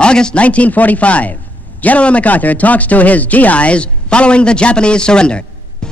August 1945. General MacArthur talks to his GIs following the Japanese surrender.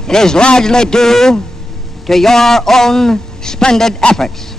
It is largely due to your own splendid efforts.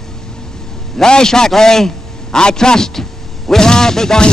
Very shortly, I trust we'll all be going.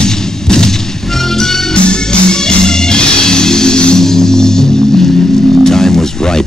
Time was ripe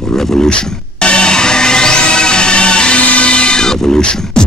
for revolution. Revolution.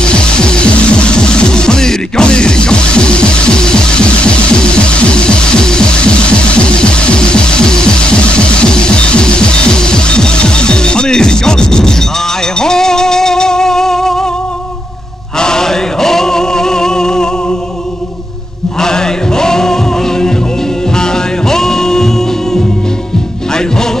i hope i Hej ho,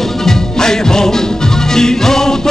hej ho, i oto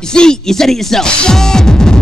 You See, you said it yourself.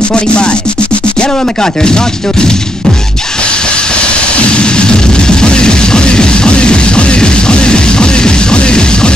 1945. General MacArthur talks to... America, America, America, America, America, America,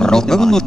America,